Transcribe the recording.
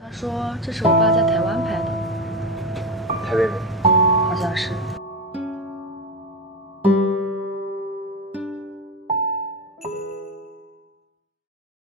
他说这是我爸在台湾拍的。台北吗？好像是。